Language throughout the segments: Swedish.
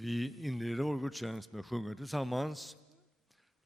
Vi inleder vår gudstjänst med att sjunga tillsammans.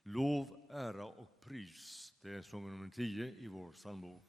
Lov, ära och pris. Det är sång nummer 10 i vår psalmbok.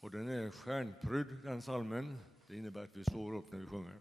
Och den är stjärnprydd, den psalmen. Det innebär att vi står upp när vi sjunger.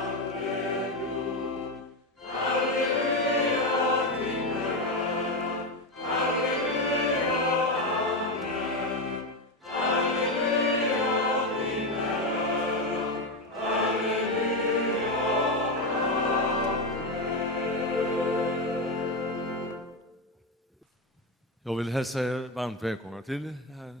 Jag vill hälsa er varmt välkomna till den här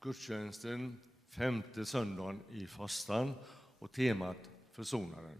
gudstjänsten, femte söndagen i fastan och temat Försonaren.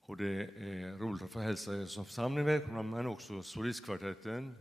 Och det är roligt att få hälsa er som församling välkomna, men också solistkvartetten.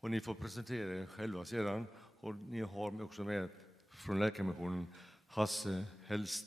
Och ni får presentera er själva sedan. Och ni har också med från Läkarmissionen Hasse, Helst,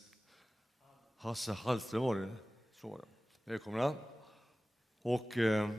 Hasse Hallström var det. Så. Välkomna. Och eh,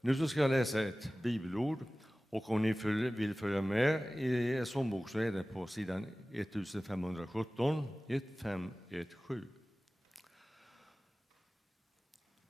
nu så ska jag läsa ett bibelord. Och om ni vill följa med i er sångbok så är det på sidan 1517, 1517.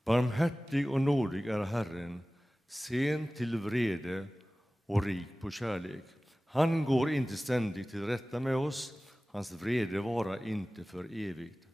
Barmhärtig och nådig är Herren, sen till vrede och rik på kärlek. Han går inte ständigt till rätta med oss, hans vrede varar inte för evigt.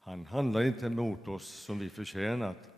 Han handlar inte mot oss som vi förtjänat.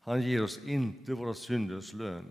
Han ger oss inte våra synders lön.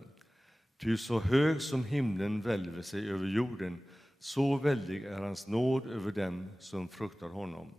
Ty så hög som himlen välver sig över jorden, så väldig är hans nåd över dem som fruktar honom.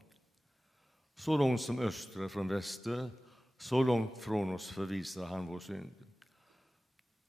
Så långt som öster är från väster, så långt från oss förvisar han vår synd.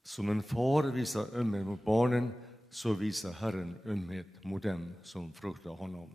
Som en far visar ömhet mot barnen, så visar Herren ömhet mot dem som fruktar honom.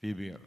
Vi ber.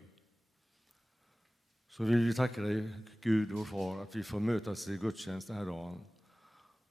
Så vill vi tacka dig, Gud, vår far, att vi får mötas i gudstjänst den här dagen.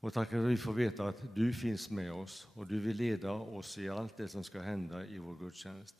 Och tack att vi får veta att du finns med oss och du vill leda oss i allt det som ska hända i vår gudstjänst.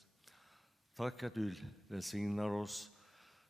Tack att du välsignar oss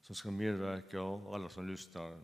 som ska medverka och alla som lyssnar.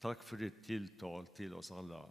Tack för ditt tilltal till oss alla.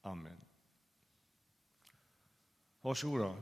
Amen. Varsågoda.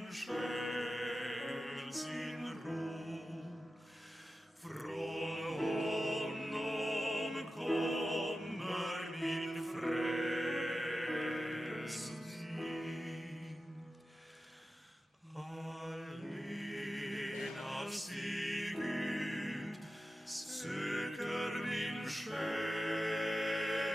Min själ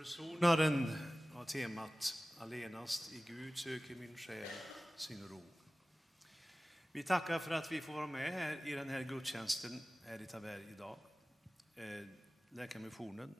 Försonaren har temat Allenast i Gud söker min själ sin ro. Vi tackar för att vi får vara med här i den här gudstjänsten här i Taberg idag. Eh, Läkarmissionen,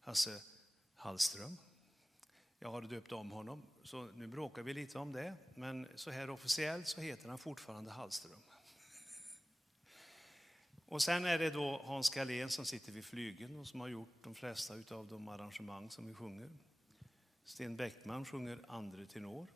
Hasse Hallström. Jag har döpt om honom, så nu bråkar vi lite om det. Men så här officiellt så heter han fortfarande Hallström. Och sen är det då Hans Galén som sitter vid flygeln och som har gjort de flesta av de arrangemang som vi sjunger. Sten Bäckman sjunger andre tenor.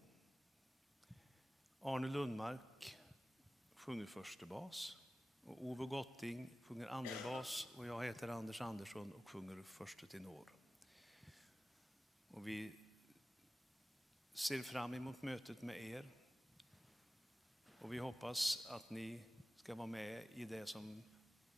Arne Lundmark sjunger förste bas. Och Ove Gotting sjunger andra bas och jag heter Anders Andersson och sjunger förste tenor. Och vi ser fram emot mötet med er. Och vi hoppas att ni ska vara med i det som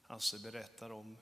Hasse berättar om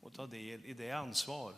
och ta del i det ansvar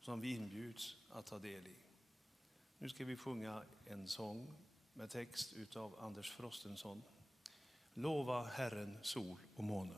som vi inbjuds att ta del i. Nu ska vi sjunga en sång med text utav Anders Frostenson. Lova Herren sol och måne.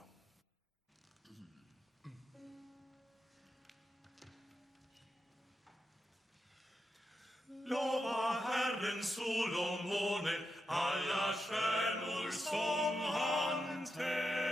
Lova Herren sol och måne, alla stjärnor som han tänt.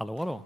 Hallå då.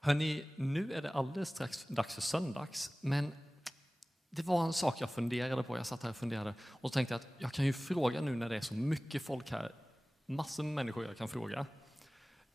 Hörni, nu är det alldeles strax dags för söndags, men det var en sak jag funderade på. Jag satt här och funderade och tänkte att jag kan ju fråga nu när det är så mycket folk här, massor med människor jag kan fråga.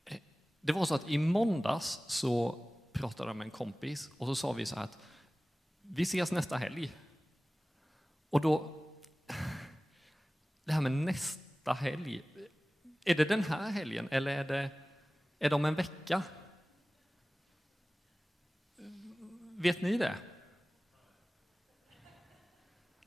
Eh, det var så att i måndags så pratade jag med en kompis och så sa vi så här att vi ses nästa helg. Och då, det här med nästa helg, är det den här helgen eller är det, är de en vecka? Vet ni det?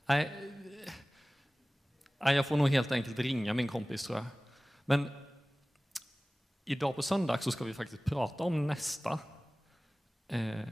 Nej, nej, jag får nog helt enkelt ringa min kompis tror jag. Men idag på söndag så ska vi faktiskt prata om nästa. Eh,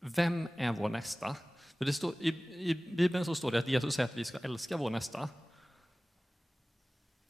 vem är vår nästa? För det står, i, I Bibeln så står det att Jesus säger att vi ska älska vår nästa.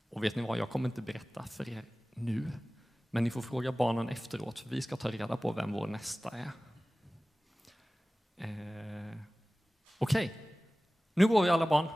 Och vet ni vad, jag kommer inte berätta för er nu, men ni får fråga barnen efteråt, för vi ska ta reda på vem vår nästa är. Eh, Okej, nu går vi alla barn.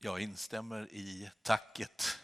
Jag instämmer i tacket.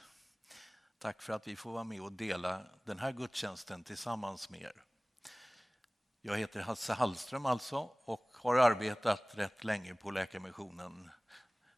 Tack för att vi får vara med och dela den här gudstjänsten tillsammans med er. Jag heter Hasse Hallström alltså och har arbetat rätt länge på Läkarmissionen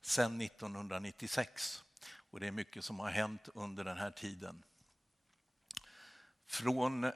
sedan 1996. Och det är mycket som har hänt under den här tiden. Från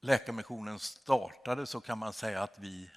Läkarmissionen startade så kan man säga att vi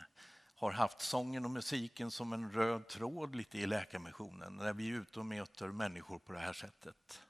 har haft sången och musiken som en röd tråd lite i Läkarmissionen när vi är ute och möter människor på det här sättet.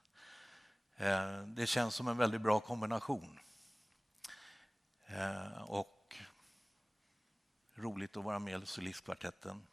Eh, det känns som en väldigt bra kombination. Eh, och roligt att vara med i Solistkvartetten.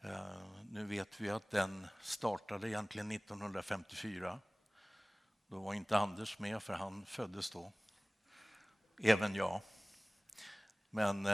Eh, nu vet vi att den startade egentligen 1954. Då var inte Anders med för han föddes då. Även jag. Men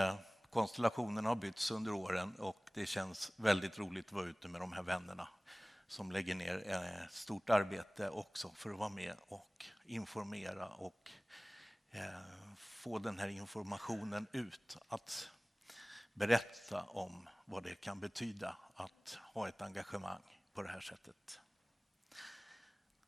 Konstellationerna har bytts under åren och det känns väldigt roligt att vara ute med de här vännerna som lägger ner eh, stort arbete också för att vara med och informera och eh, få den här informationen ut. Att berätta om vad det kan betyda att ha ett engagemang på det här sättet.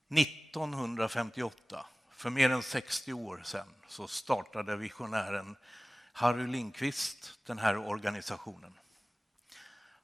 1958, för mer än 60 år sedan, så startade visionären Harry Lindqvist den här organisationen.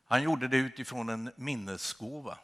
Han gjorde det utifrån en minnesgåva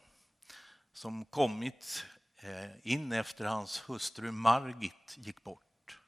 som kommit eh, in efter hans hustru Margit gick bort.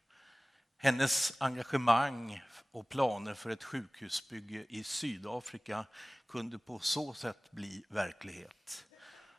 Hennes engagemang och planer för ett sjukhusbygge i Sydafrika kunde på så sätt bli verklighet.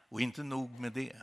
Och inte nog med det.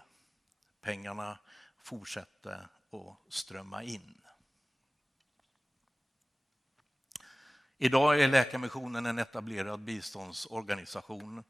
Pengarna fortsatte att strömma in. Idag är Läkarmissionen en etablerad biståndsorganisation.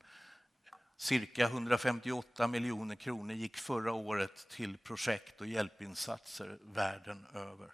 Cirka 158 miljoner kronor gick förra året till projekt och hjälpinsatser världen över.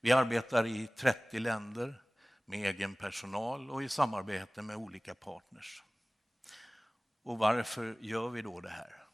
Vi arbetar i 30 länder med egen personal och i samarbete med olika partners. Och varför gör vi då det här?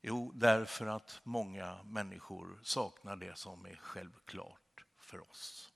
Jo, därför att många människor saknar det som är självklart för oss.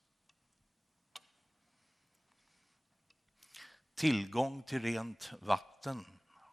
Tillgång till rent vatten,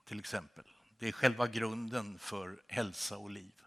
till exempel. Det är själva grunden för hälsa och liv.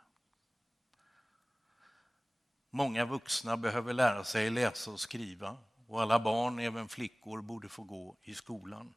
Många vuxna behöver lära sig läsa och skriva och alla barn, även flickor, borde få gå i skolan.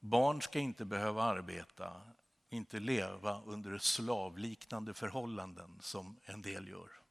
Barn ska inte behöva arbeta, inte leva under slavliknande förhållanden som en del gör.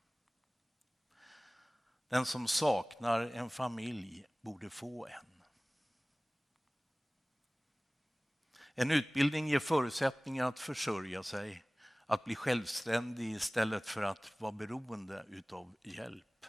Den som saknar en familj borde få en. En utbildning ger förutsättningar att försörja sig, att bli självständig istället för att vara beroende utav hjälp.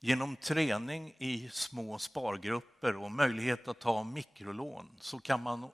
Genom träning i små spargrupper och möjlighet att ta mikrolån så kan man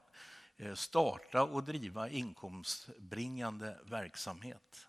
eh, starta och driva inkomstbringande verksamhet.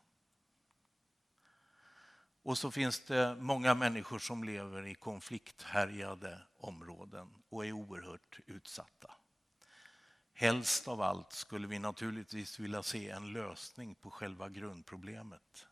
Och så finns det många människor som lever i konflikthärjade områden och är oerhört utsatta. Helst av allt skulle vi naturligtvis vilja se en lösning på själva grundproblemet.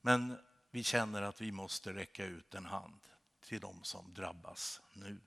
Men vi känner att vi måste räcka ut en hand till de som drabbas nu.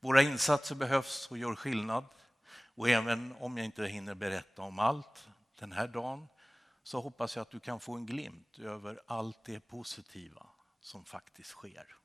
Våra insatser behövs och gör skillnad. Och även om jag inte hinner berätta om allt den här dagen så hoppas jag att du kan få en glimt över allt det positiva som faktiskt sker.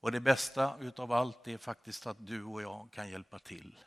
Och det bästa utav allt är faktiskt att du och jag kan hjälpa till.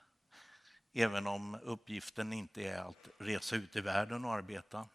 Även om uppgiften inte är att resa ut i världen och arbeta.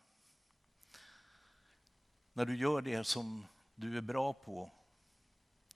När du gör det som du är bra på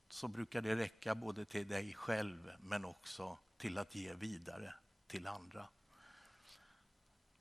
så brukar det räcka både till dig själv men också till att ge vidare till andra.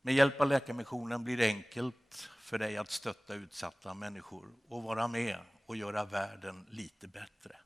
Med hjälp av Läkarmissionen blir det enkelt för dig att stötta utsatta människor och vara med och göra världen lite bättre.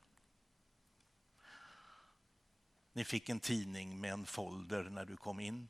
Ni fick en tidning med en folder när du kom in.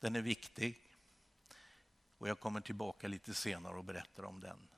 Den är viktig och jag kommer tillbaka lite senare och berättar om den.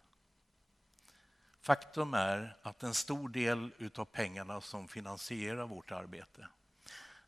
Faktum är att en stor del av pengarna som finansierar vårt arbete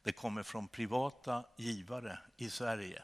det kommer från privata givare i Sverige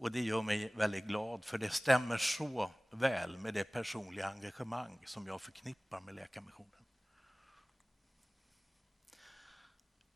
och det gör mig väldigt glad för det stämmer så väl med det personliga engagemang som jag förknippar med Läkarmissionen.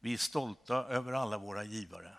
Vi är stolta över alla våra givare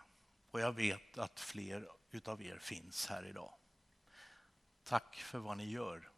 och jag vet att fler utav er finns här idag. Tack för vad ni gör.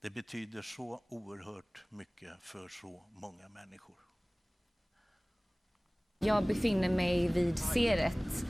Det betyder så oerhört mycket för så många människor. Jag befinner mig vid Seret,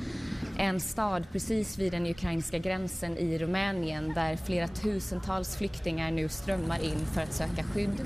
en stad precis vid den ukrainska gränsen i Rumänien där flera tusentals flyktingar nu strömmar in för att söka skydd.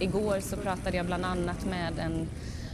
Igår så pratade jag bland annat med en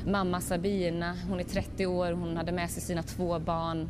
mamma Sabina, hon är 30 år, hon hade med sig sina två barn.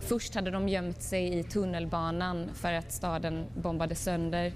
Först hade de gömt sig i tunnelbanan för att staden bombades sönder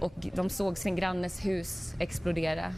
och de såg sin grannes hus explodera.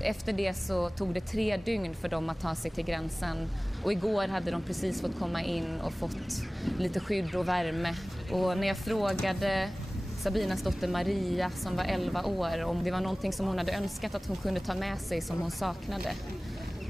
Efter det så tog det tre dygn för dem att ta sig till gränsen och igår hade de precis fått komma in och fått lite skydd och värme. Och när jag frågade Sabinas dotter Maria som var 11 år om det var någonting som hon hade önskat att hon kunde ta med sig som hon saknade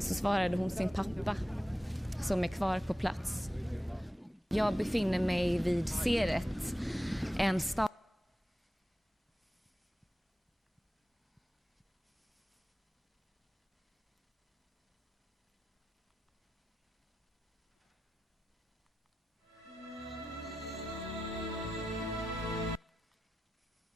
så svarade hon sin pappa som är kvar på plats. Jag befinner mig vid Seret, en stad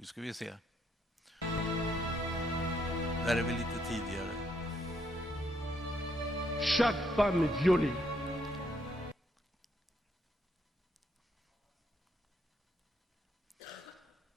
Nu ska vi se. Där är vi lite tidigare. Chaque femme violée.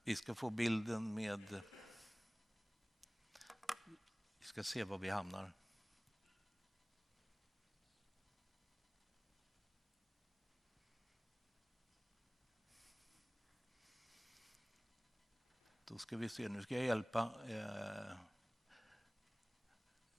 Vi ska få bilden med... Vi ska se var vi hamnar. Då ska vi se, nu ska jag hjälpa eh,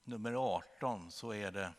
nummer 18 så är det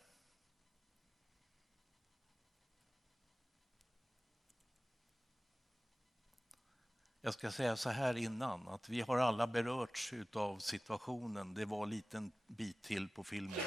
Jag ska säga så här innan, att vi har alla berörts av situationen. Det var en liten bit till på filmen,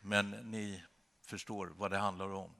men ni förstår vad det handlar om.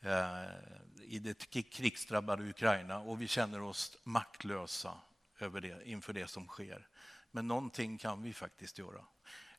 Eh, I det krigsdrabbade Ukraina och vi känner oss maktlösa över det, inför det som sker. Men någonting kan vi faktiskt göra.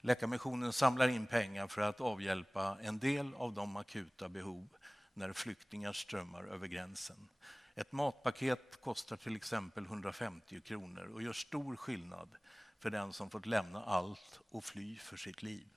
Läkarmissionen samlar in pengar för att avhjälpa en del av de akuta behov när flyktingar strömmar över gränsen. Ett matpaket kostar till exempel 150 kronor och gör stor skillnad för den som fått lämna allt och fly för sitt liv.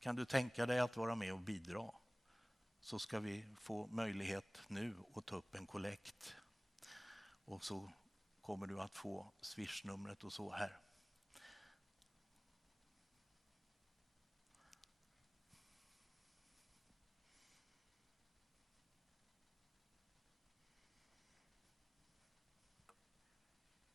Kan du tänka dig att vara med och bidra? Så ska vi få möjlighet nu att ta upp en kollekt. Och så kommer du att få swishnumret och så här.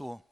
Så.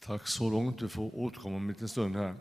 Tack så långt. Du får återkomma om en liten stund här.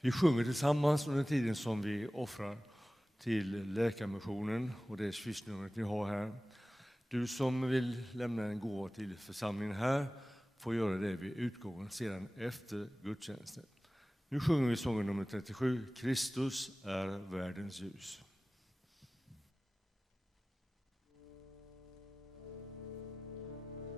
Vi sjunger tillsammans under tiden som vi offrar till Läkarmissionen och det swishnumret ni har här. Du som vill lämna en gåva till församlingen här får göra det vid utgången sedan efter gudstjänsten. Nu sjunger vi sången nummer 37, Kristus är världens ljus.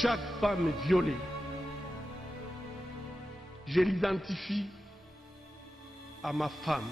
Chaque femme violée, je l'identifie à ma femme.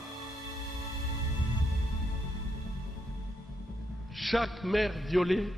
Chaque mère violée,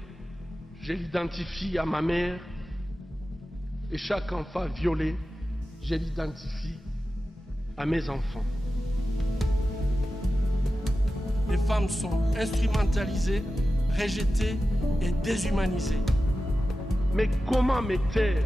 je l'identifie à ma mère. Et chaque enfant violé, je l'identifie à mes enfants. Les femmes sont instrumentalisées, rejetées et déshumanisées. Mais comment me taire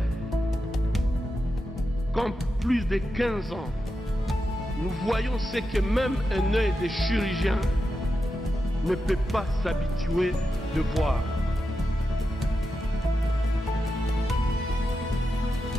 quand plus de 15 ans, nous voyons ce que même un œil de chirurgien ne peut pas s'habituer de voir?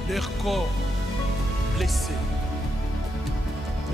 Leur corps blessé,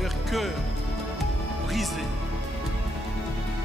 leur cœur brisé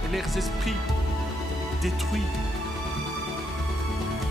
et leurs esprits détruits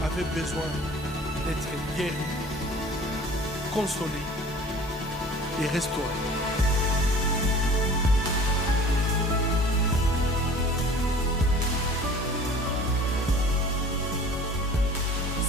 avaient besoin d'être guéris, consolés et restaurés.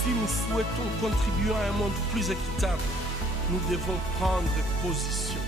Si nous souhaitons contribuer à un monde plus équitable, nous devons prendre position.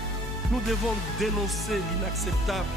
Nous devons dénoncer l'inacceptable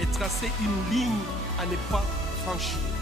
et tracer une ligne à ne pas franchir.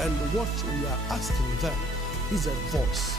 And what we are asking them is a voice,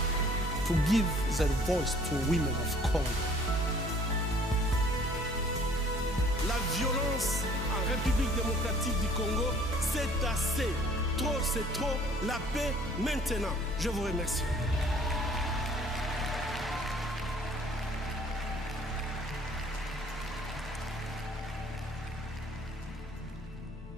to give that voice to women of Congo. La violence en République démocratique du Congo, c'est assez. Trop, c'est trop. La paix maintenant. Je vous remercie.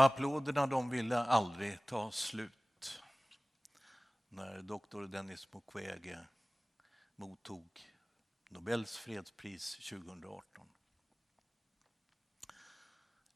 Applåderna de ville aldrig ta slut när doktor Denis Mukwege mottog Nobels fredspris 2018.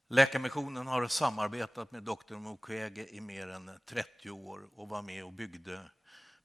Läkarmissionen har samarbetat med doktor Mukwege i mer än 30 år och var med och byggde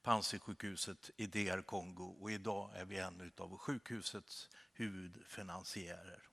Panzisjukhuset i DR Kongo och idag är vi en av sjukhusets huvudfinansiärer.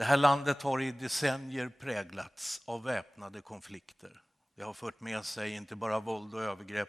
Det här landet har i decennier präglats av väpnade konflikter. Det har fört med sig inte bara våld och övergrepp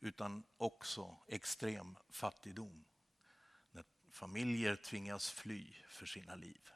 utan också extrem fattigdom. När familjer tvingas fly för sina liv.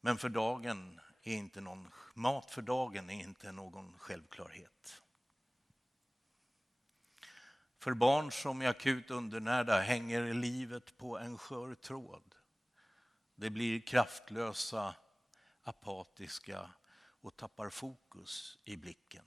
Men för dagen är inte någon, mat för dagen är inte någon självklarhet. För barn som är akut undernärda hänger livet på en skör tråd. Det blir kraftlösa, apatiska och tappar fokus i blicken.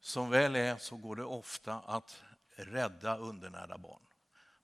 Som väl är så går det ofta att rädda undernärda barn,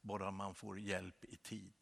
bara man får hjälp i tid.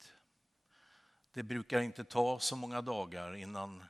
Det brukar inte ta så många dagar innan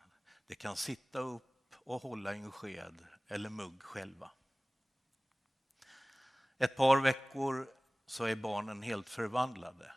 det kan sitta upp och hålla en sked eller mugg själva. Ett par veckor så är barnen helt förvandlade.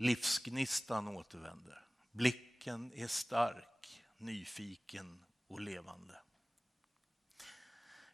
Livsgnistan återvänder. Blicken är stark, nyfiken och levande.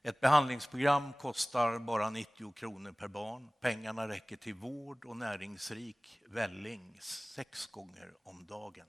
Ett behandlingsprogram kostar bara 90 kronor per barn. Pengarna räcker till vård och näringsrik välling sex gånger om dagen.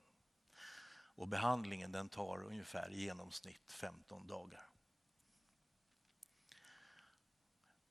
Och behandlingen den tar ungefär i genomsnitt 15 dagar.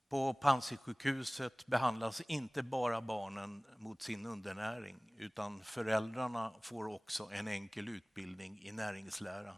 På Panzisjukhuset behandlas inte bara barnen mot sin undernäring utan föräldrarna får också en enkel utbildning i näringslära.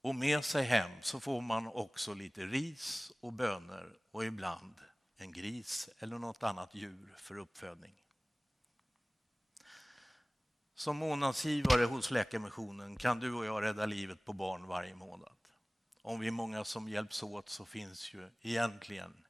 Och med sig hem så får man också lite ris och bönor och ibland en gris eller något annat djur för uppfödning. Som månadsgivare hos Läkarmissionen kan du och jag rädda livet på barn varje månad. Om vi är många som hjälps åt så finns ju egentligen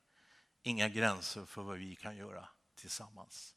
inga gränser för vad vi kan göra tillsammans.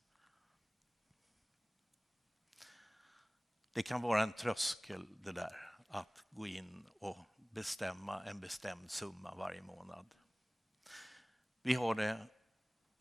Det kan vara en tröskel det där att gå in och bestämma en bestämd summa varje månad. Vi har det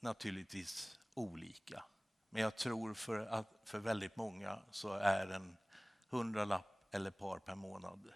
naturligtvis olika. Men jag tror för, att för väldigt många så är en hundralapp eller par per månad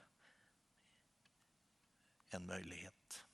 en möjlighet.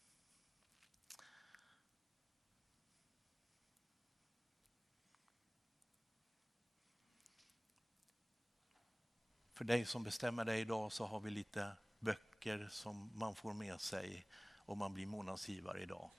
För dig som bestämmer dig idag så har vi lite böcker som man får med sig om man blir månadsgivare idag.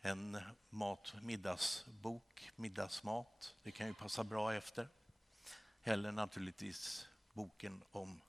En mat, middagsbok, middagsmat. Det kan ju passa bra efter. Eller naturligtvis boken om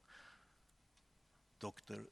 Dr.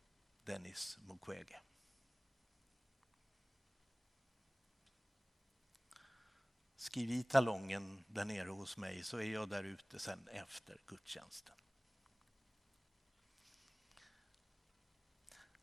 Dennis Mukwege. Skriv i talongen där nere hos mig så är jag där ute sen efter gudstjänsten.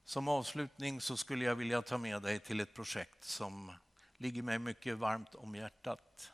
Som avslutning så skulle jag vilja ta med dig till ett projekt som ligger mig mycket varmt om hjärtat.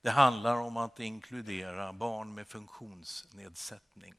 Det handlar om att inkludera barn med funktionsnedsättning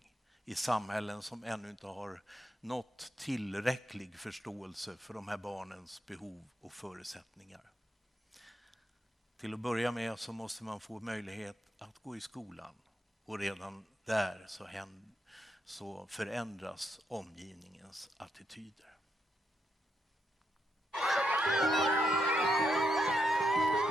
i samhällen som ännu inte har nått tillräcklig förståelse för de här barnens behov och förutsättningar. Till att börja med så måste man få möjlighet att gå i skolan och redan där så, händer, så förändras omgivningens attityder.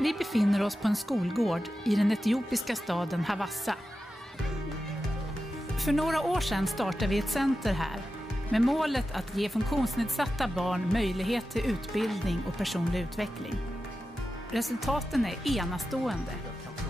Vi befinner oss på en skolgård i den etiopiska staden Havassa. För några år sedan startade vi ett center här med målet att ge funktionsnedsatta barn möjlighet till utbildning och personlig utveckling. Resultaten är enastående.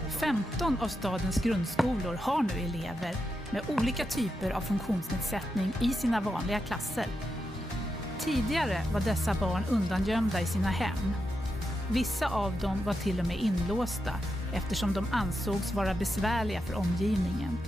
15 av stadens grundskolor har nu elever med olika typer av funktionsnedsättning i sina vanliga klasser. Tidigare var dessa barn undangömda i sina hem. Vissa av dem var till och med inlåsta eftersom de ansågs vara besvärliga för omgivningen.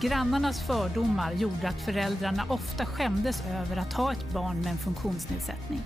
Grannarnas fördomar gjorde att föräldrarna ofta skämdes över att ha ett barn med en funktionsnedsättning.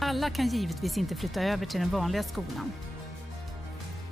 Alla kan givetvis inte flytta över till den vanliga skolan.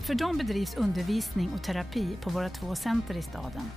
För dem bedrivs undervisning och terapi på våra två center i staden.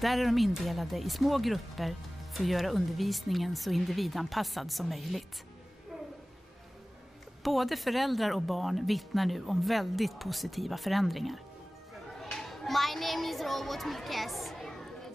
Där är de indelade i små grupper för att göra undervisningen så individanpassad som möjligt. Både föräldrar och barn vittnar nu om väldigt positiva förändringar. My name is Robot Milkes.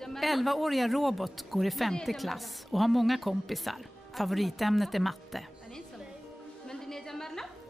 11-åriga Robot går i femte klass och har många kompisar. Favoritämnet är matte.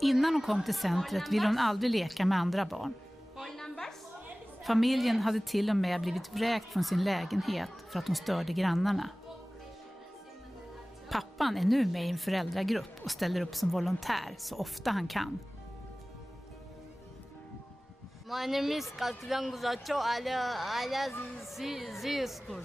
Innan hon kom till centret ville hon aldrig leka med andra barn. Familjen hade till och med blivit vräkt från sin lägenhet för att hon störde grannarna. Pappan är nu med i en föräldragrupp och ställer upp som volontär så ofta han kan. My name is Kaltidan Guzacho ala ala Ziyuskur.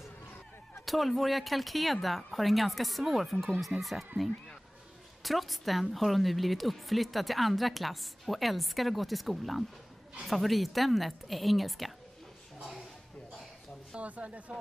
12-åriga Kalkeda har en ganska svår funktionsnedsättning. Trots den har hon nu blivit uppflyttad till andra klass och älskar att gå till skolan. Favoritämnet är engelska.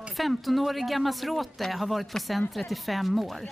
15-åriga Masrote har varit på centret i fem år.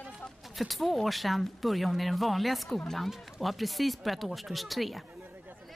För två år sedan började hon i den vanliga skolan och har precis börjat årskurs tre.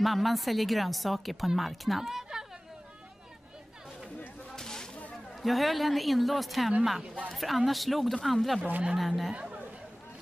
Mamman säljer grönsaker på en marknad. Jag höll henne inlåst hemma, för annars slog de andra barnen henne.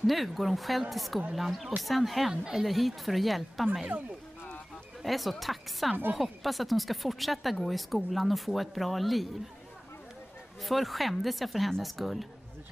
Nu går hon själv till skolan och sen hem eller hit för att hjälpa mig. Jag är så tacksam och hoppas att hon ska fortsätta gå i skolan och få ett bra liv. Förr skämdes jag för hennes skull.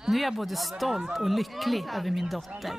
Nu är jag både stolt och lycklig över min dotter,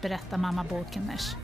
berättar mamma Bolkeners.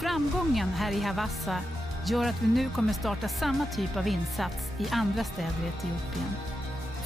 Framgången här i Havassa gör att vi nu kommer starta samma typ av insats i andra städer i Etiopien.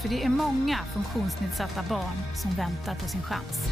För det är många funktionsnedsatta barn som väntar på sin chans.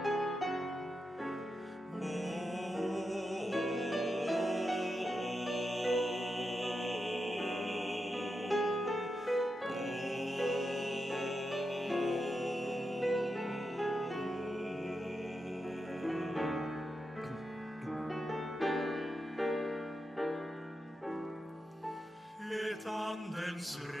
Friends.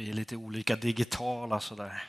Vi är lite olika digitala sådär.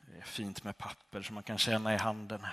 Det är fint med papper som man kan känna i handen.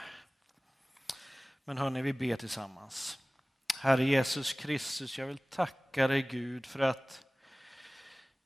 Men hörni, vi ber tillsammans. Herre Jesus Kristus, jag vill tacka dig Gud för att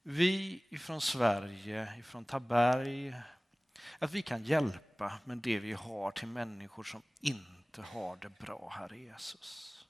vi ifrån Sverige, ifrån Taberg, att vi kan hjälpa med det vi har till människor som inte har det bra, Herre Jesus.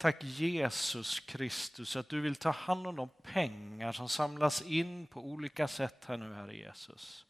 Tack Jesus Kristus att du vill ta hand om de pengar som samlas in på olika sätt här nu, Herre Jesus.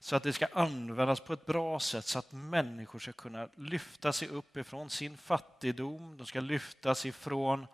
så att det ska användas på ett bra sätt så att människor ska kunna lyfta sig upp ifrån sin fattigdom, de ska lyftas ifrån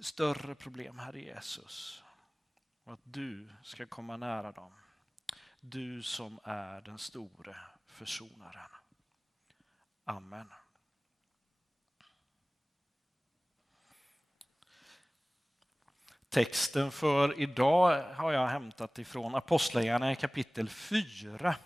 större problem, Herre Jesus. Och att du ska komma nära dem. Du som är den store försonaren. Amen. Texten för idag har jag hämtat ifrån Apostlagärningarna kapitel 4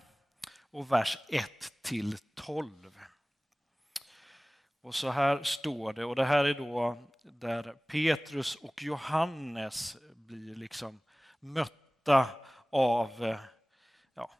och vers 1 till 12. Och så här står det, och det här är då där Petrus och Johannes blir liksom mötta av ja,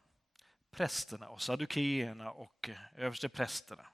prästerna och saddukeerna och översteprästerna.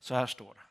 Så här står det.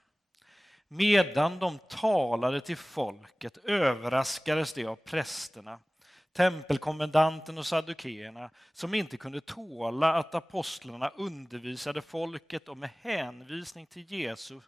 Medan de talade till folket överraskades de av prästerna, tempelkommendanten och saddukeerna som inte kunde tåla att apostlarna undervisade folket och med hänvisning till Jesus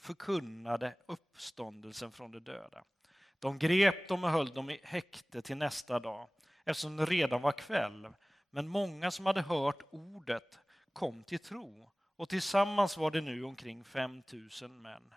förkunnade uppståndelsen från de döda. De grep dem och höll dem i häkte till nästa dag eftersom det redan var kväll. Men många som hade hört ordet kom till tro och tillsammans var det nu omkring 5 000 män.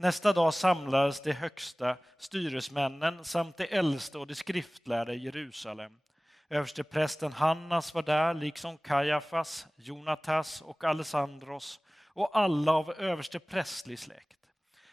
Nästa dag samlades de högsta styresmännen samt de äldste och de skriftlärda i Jerusalem. Översteprästen Hannas var där, liksom Kajafas, Jonatas och Alessandros och alla av översteprästlig släkt.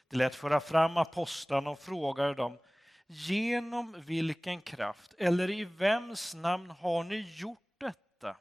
De lät föra fram apostlarna och frågade dem genom vilken kraft eller i vems namn har ni gjort detta?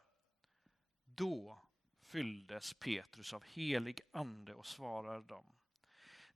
Då fylldes Petrus av helig ande och svarade dem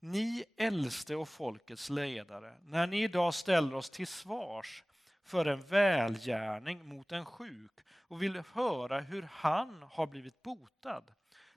ni äldste och folkets ledare, när ni idag ställer oss till svars för en välgärning mot en sjuk och vill höra hur han har blivit botad,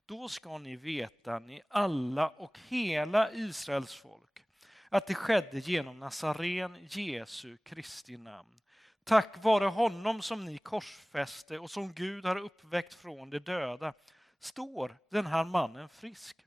då ska ni veta, ni alla och hela Israels folk, att det skedde genom Nazaren Jesu Kristi namn. Tack vare honom som ni korsfäste och som Gud har uppväckt från de döda står den här mannen frisk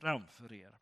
framför er.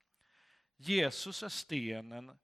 Jesus är stenen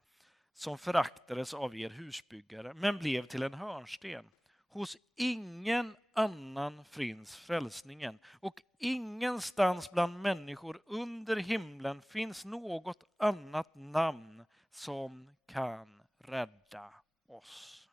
som föraktades av er husbyggare, men blev till en hörnsten. Hos ingen annan finns frälsningen och ingenstans bland människor under himlen finns något annat namn som kan rädda oss.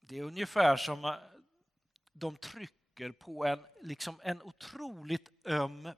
Det är ungefär som eh, de trycker på en, liksom en otroligt öm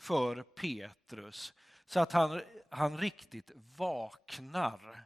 för Petrus så att han, han riktigt vaknar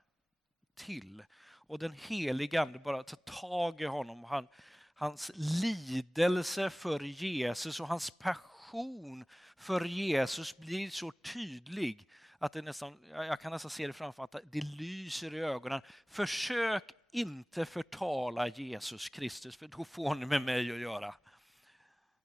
till. Och den helige Ande bara tar tag i honom. Han, hans lidelse för Jesus och hans passion för Jesus blir så tydlig att det nästan, jag kan nästan se det framför mig, att det lyser i ögonen. Försök inte förtala Jesus Kristus, för då får ni med mig att göra.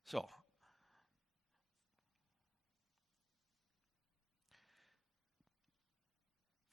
Så.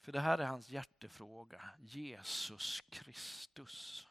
För det här är hans hjärtefråga, Jesus Kristus,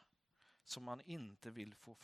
som han inte vill få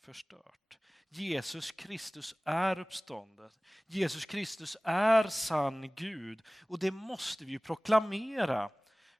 förstört. Jesus Kristus är uppståndet. Jesus Kristus är sann Gud och det måste vi proklamera.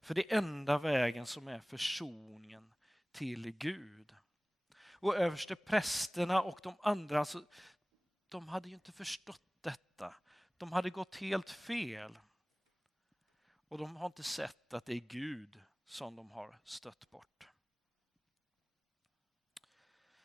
För det är enda vägen som är försoningen till Gud. Och överste prästerna och de andra, alltså, de hade ju inte förstått detta. De hade gått helt fel. Och de har inte sett att det är Gud som de har stött bort.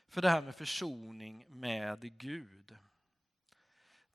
För det här med försoning med Gud.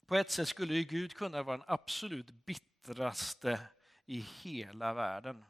På ett sätt skulle ju Gud kunna vara den absolut bittraste i hela världen.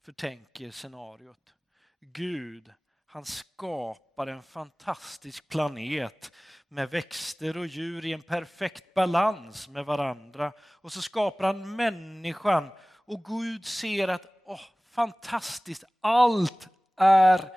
För tänk er scenariot. Gud, han skapar en fantastisk planet med växter och djur i en perfekt balans med varandra. Och så skapar han människan och Gud ser att åh, fantastiskt, allt är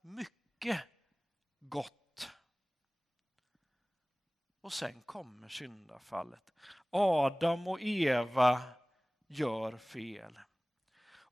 mycket gott. Och sen kommer syndafallet. Adam och Eva gör fel.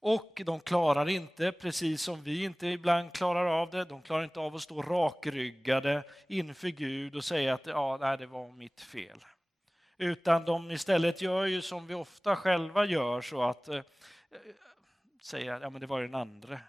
Och de klarar inte, precis som vi inte ibland klarar av det, de klarar inte av att stå rakryggade inför Gud och säga att ja, nej, det var mitt fel. Utan de istället gör ju som vi ofta själva gör så att eh, säga ja men det var den andra.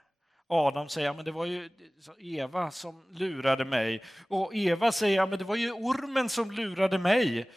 Adam säger att det var ju Eva som lurade mig. Och Eva säger att det var ju ormen som lurade mig.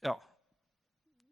Ja,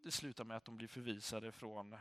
det slutar med att de blir förvisade från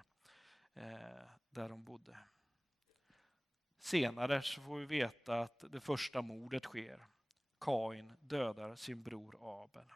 eh, där de bodde. Senare så får vi veta att det första mordet sker. Kain dödar sin bror Abel.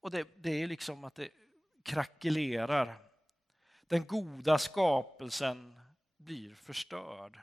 Och det, det är liksom att det krackelerar. Den goda skapelsen blir förstörd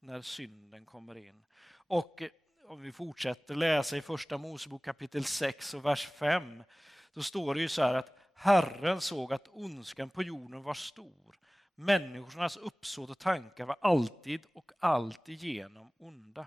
när synden kommer in. Och eh, om vi fortsätter läsa i första Mosebok kapitel 6 och vers 5 då står det ju så här att Herren såg att ondskan på jorden var stor. Människornas uppsåt och tankar var alltid och alltigenom onda.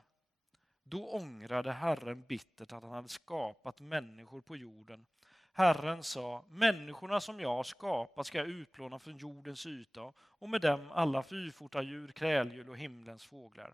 Då ångrade Herren bittert att han hade skapat människor på jorden. Herren sa, människorna som jag har skapat ska jag utplåna från jordens yta och med dem alla fyrfotadjur, kräldjur och himlens fåglar.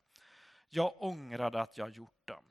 Jag ångrade att jag gjort dem.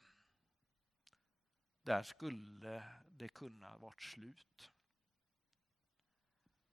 Där skulle det kunna varit slut.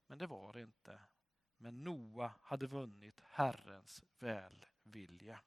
Men det var det inte. Men Noa hade vunnit Herrens välvilja.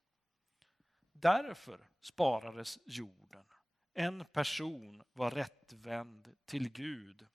Därför sparades jorden. En person var rättvänd till Gud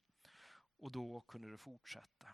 och då kunde det fortsätta.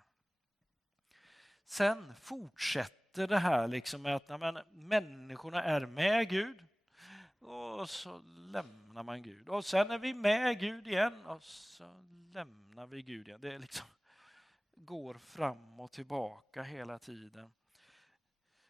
Sen fortsätter det här liksom med att men, människorna är med Gud och så lämnar man Gud. Och sen är vi med Gud igen och så lämnar vi Gud igen. Det är liksom, går fram och tillbaka hela tiden.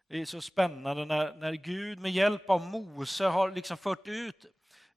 Det är så spännande när, när Gud med hjälp av Mose har liksom fört ut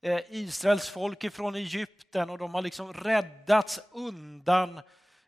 eh, Israels folk ifrån Egypten och de har liksom räddats undan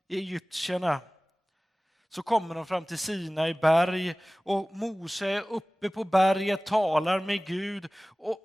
egyptierna. Så kommer de fram till Sina i berg och Mose är uppe på berget, talar med Gud och,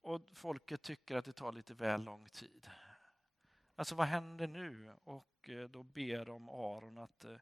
och folket tycker att det tar lite väl lång tid. Alltså vad händer nu? Och eh, då ber de Aron att eh,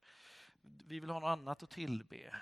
vi vill ha något annat att tillbe.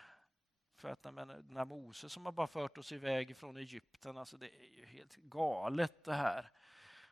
För att när, eh, när Mose som har bara fört oss iväg från Egypten, alltså det är ju helt galet det här.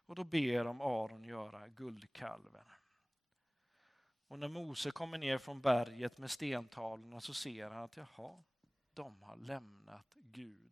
Och då ber de Aron göra guldkalven. Och när Mose kommer ner från berget med stentavlorna så ser han att jaha, de har lämnat Gud.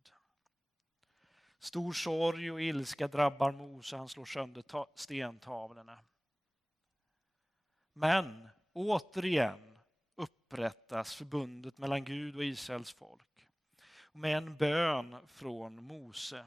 Stor sorg och ilska drabbar Mose, han slår sönder stentavlorna. Men återigen upprättas förbundet mellan Gud och Israels folk. Med en bön från Mose.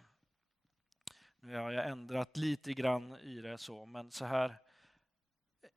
Nu har jag ändrat lite grann i det så, men så här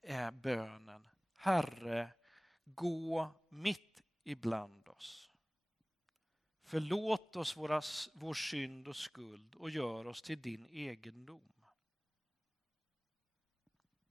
är bönen. Herre, gå mitt ibland oss. Förlåt oss våra, vår synd och skuld och gör oss till din egendom.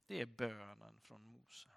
Det är bönen från Mose.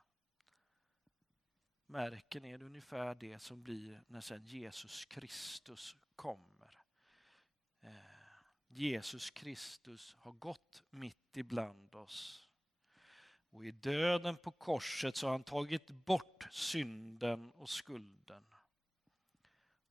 Märker ni, det ungefär det som blir när sen Jesus Kristus kommer. Eh, Jesus Kristus har gått mitt ibland oss. Och i döden på korset så har han tagit bort synden och skulden.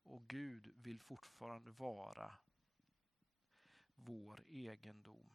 Och Gud vill fortfarande vara vår egendom.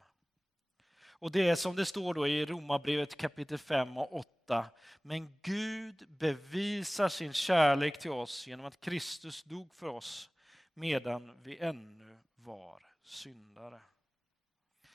Och det är som det står då i Romarbrevet kapitel 5 och 8. Men Gud bevisar sin kärlek till oss genom att Kristus dog för oss medan vi ännu var syndare.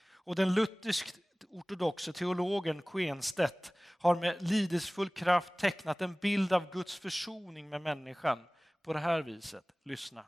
Och den luthersk ortodoxe teologen Quenstedt har med lidesfull kraft tecknat en bild av Guds försoning med människan på det här viset. Lyssna.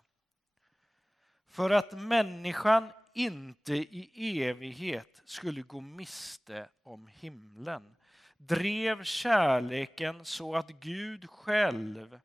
För att människan inte i evighet skulle gå miste om himlen drev kärleken så att Gud själv,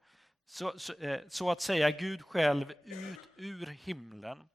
så, så, eh, så, att säga Gud själv ut ur himlen,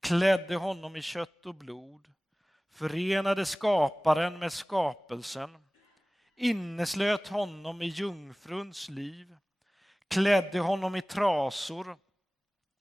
klädde honom i kött och blod, förenade skaparen med skapelsen, inneslöt honom i jungfruns liv, klädde honom i trasor,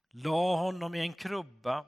la honom i en krubba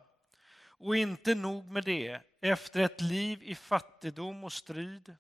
och inte nog med det, efter ett liv i fattigdom och strid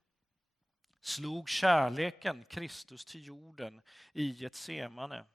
slog kärleken Kristus till jorden i ett semane.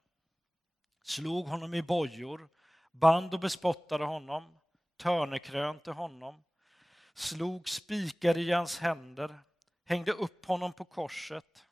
Slog honom i bojor, band och bespottade honom, törnekrönte honom, slog spikar i hans händer, hängde upp honom på korset,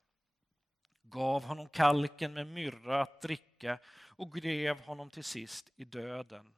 gav honom kalken med myrra att dricka och grev honom till sist i döden.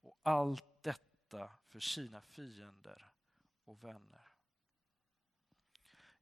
Och allt detta för sina fiender och vänner.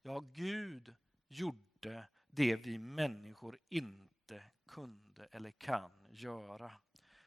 Ja, Gud gjorde det vi människor inte kunde eller kan göra.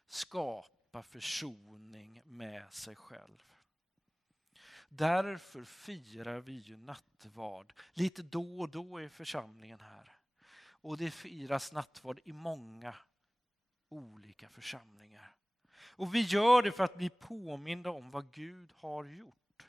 Skapa försoning med sig själv. Därför firar vi ju nattvard lite då och då i församlingen här. Och det firas nattvard i många olika församlingar. Och vi gör det för att bli påminda om vad Gud har gjort.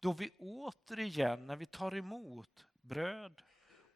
Då vi återigen, när vi tar emot bröd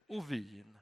och vin,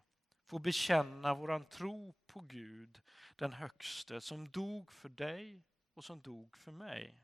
får bekänna våran tro på Gud, den högste, som dog för dig och som dog för mig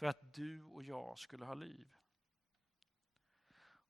för att du och jag skulle ha liv.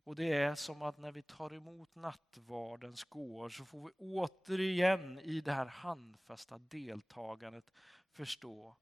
Och det är som att när vi tar emot nattvardens gård så får vi återigen i det här handfasta deltagandet förstå,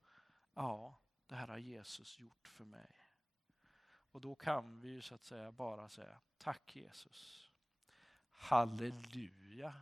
ja, det här har Jesus gjort för mig. Och då kan vi ju så att säga bara säga tack Jesus. Halleluja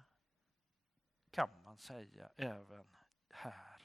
kan man säga även här.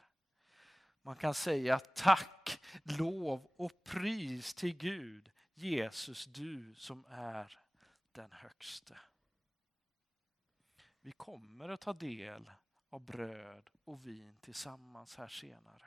Man kan säga tack, lov och pris till Gud, Jesus du som är den högste. Vi kommer att ta del av bröd och vin tillsammans här senare.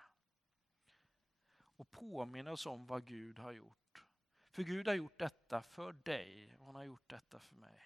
Och påminna oss om vad Gud har gjort. För Gud har gjort detta för dig och han har gjort detta för mig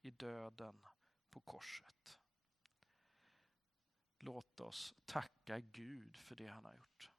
i döden på korset. Låt oss tacka tacka Gud för det han har gjort.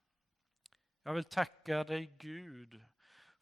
Jag vill tacka dig Gud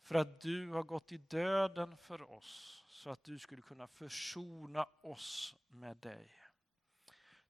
för att du har gått i döden för oss så att du skulle kunna försona oss med dig.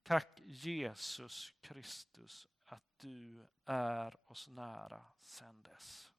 Tack Jesus Kristus att du är oss nära sedan dess.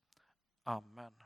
Amen.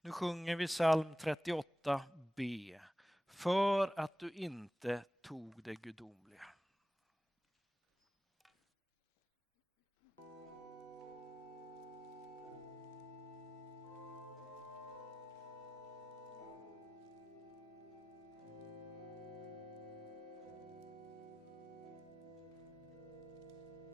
Nu sjunger vi psalm 38b. För att du inte tog det gudomliga.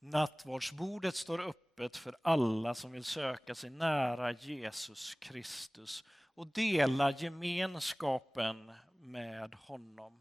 Nattvardsbordet står öppet för alla som vill söka sig nära Jesus Kristus och dela gemenskapen med honom.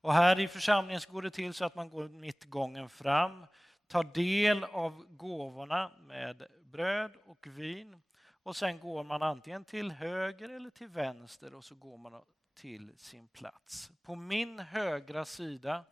Och här i församlingen går det till så att man går mittgången fram, tar del av gåvorna med bröd och vin och sen går man antingen till höger eller till vänster och så går man till sin plats. På min högra sida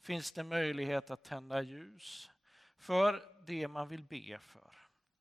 finns det möjlighet att tända ljus för det man vill be för.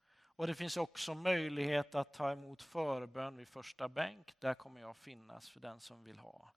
Och det finns också möjlighet att ta emot förbön vid första bänk. Där kommer jag finnas för den som vill ha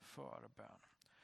förbön.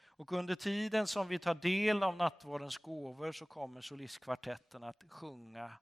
Och under tiden som vi tar del av nattvardens gåvor så kommer solistkvartetten att sjunga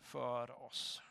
för oss.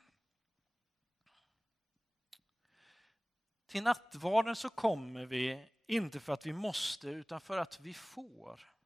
Till nattvarden så kommer vi inte för att vi måste utan för att vi får.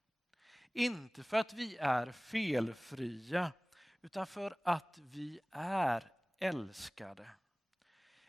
Inte för att vi är felfria utan för att vi är älskade.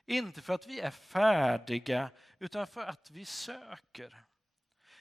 Inte för att vi är färdiga utan för att vi söker.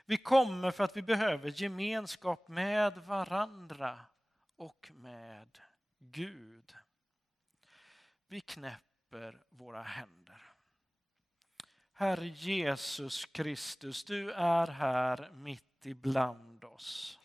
Vi kommer för att vi behöver gemenskap med varandra och med Gud. Vi knäpper våra händer. Herre Jesus Kristus, du är här mitt ibland oss.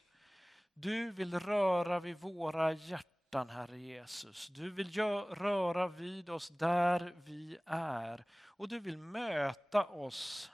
Du vill röra vid våra hjärtan, Herre Jesus. Du vill röra vid oss där vi är och du vill möta oss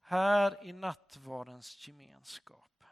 här i nattvardens gemenskap.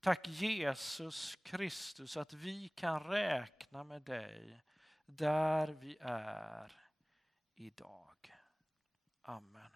Tack Jesus Kristus att vi kan räkna med dig där vi är idag. Amen.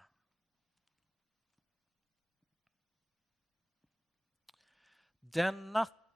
Den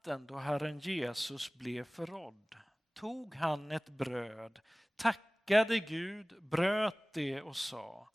natten då Herren Jesus blev förrådd tog han ett bröd, tackade Gud, bröt det och sa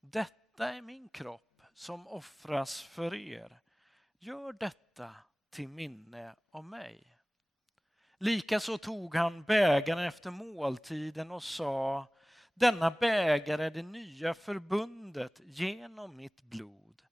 Detta är min kropp som offras för er. Gör detta till minne av mig. Likaså tog han bägaren efter måltiden och sa Denna bägare är det nya förbundet genom mitt blod.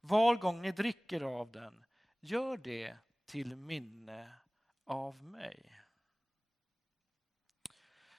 Var gång ni dricker av den Gör det till minne av mig.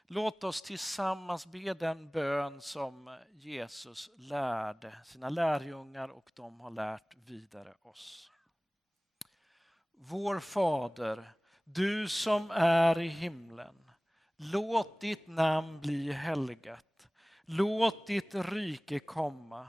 Låt oss tillsammans be den bön som Jesus lärde sina lärjungar och de har lärt vidare oss. Vår Fader, du som är i himlen. Låt ditt namn bli helgat. Låt ditt rike komma.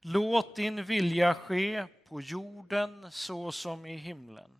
Låt din vilja ske på jorden så som i himlen.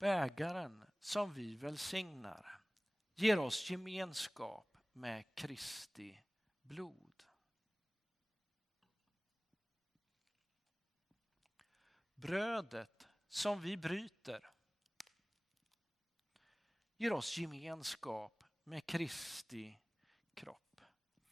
Bägaren som vi välsignar ger oss gemenskap med Kristi blod. Brödet som vi bryter ger oss gemenskap med Kristi kropp.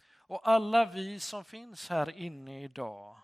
Och alla vi som finns här inne idag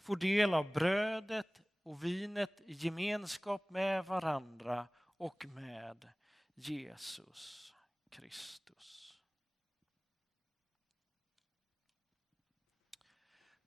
får del av brödet och vinet i gemenskap med varandra och med Jesus Kristus.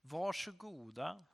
Varsågoda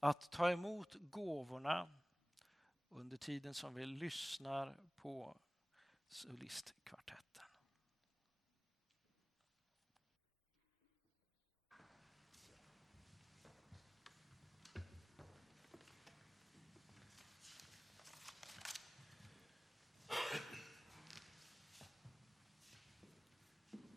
att ta emot gåvorna under tiden som vi lyssnar på solistkvartetten.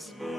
Christmas.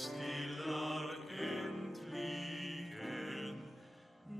stillar äntligen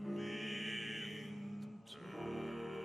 min törst.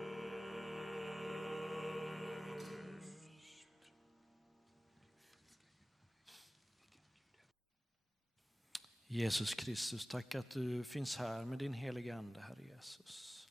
Jesus Kristus, tack att du finns här med din heliga Ande, Herre Jesus.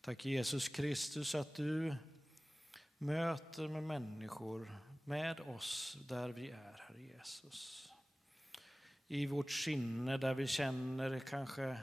Tack Jesus Kristus att du möter med människor, med oss där vi är, Herre Jesus. I vårt sinne där vi känner kanske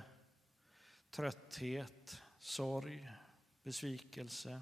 trötthet, sorg, besvikelse,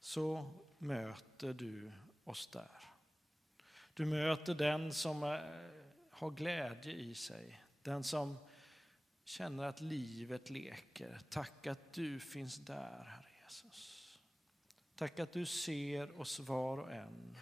så möter du oss där. Du möter den som har glädje i sig, den som känner att livet leker. Tack att du finns där, Herre Jesus. Tack att du ser oss var och en.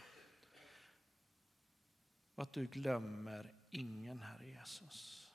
Och att du glömmer ingen, Herre Jesus.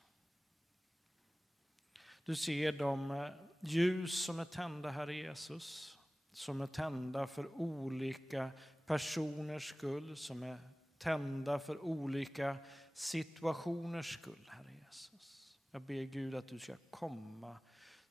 Du ser de eh, ljus som är tända, Herre Jesus, som är tända för olika personers skull, som är tända för olika situationers skull, Herre Jesus. Jag ber Gud att du ska komma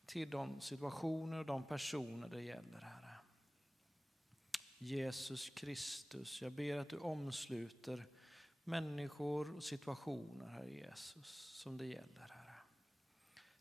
till de situationer och de personer det gäller, Herre. Jesus Kristus, jag ber att du omsluter människor och situationer, Herre Jesus, som det gäller, Herre.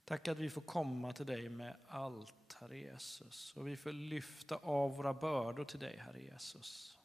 Tack att vi får komma till dig med allt, Herre Jesus. Och vi får lyfta av våra bördor till dig, Herre Jesus.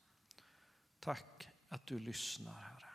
Tack att du lyssnar, Herre.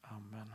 Amen.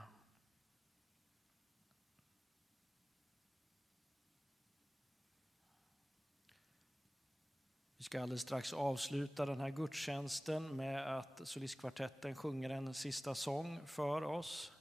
Vi ska alldeles strax avsluta den här gudstjänsten med att solistkvartetten sjunger en sista sång för oss.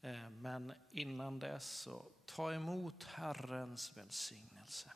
Eh, men innan dess, så ta emot Herrens välsignelse.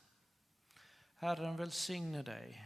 Herren välsigne dig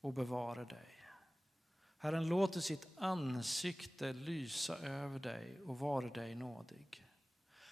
och bevare dig. Herren låter sitt ansikte lysa över dig och vare dig nådig.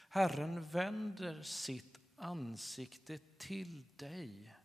Herren vänder sitt ansikte till dig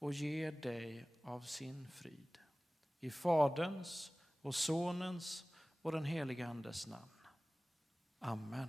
och ger dig av sin frid. I Faderns och Sonens och den helige Andes namn. Amen.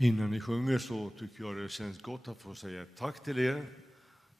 Innan ni sjunger så tycker jag det känns gott att få säga tack till er.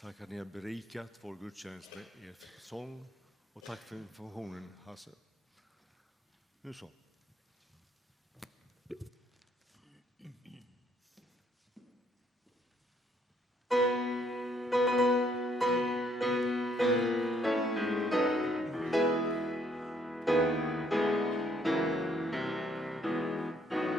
Tack att ni har berikat vår gudstjänst med er sång och tack för informationen, Hasse. Nu så.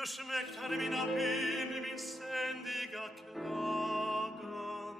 Teg försmäktade mina ben min ständiga klagan.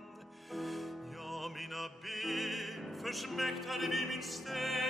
Ja, mina ben försmäktade vid min ständiga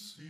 see.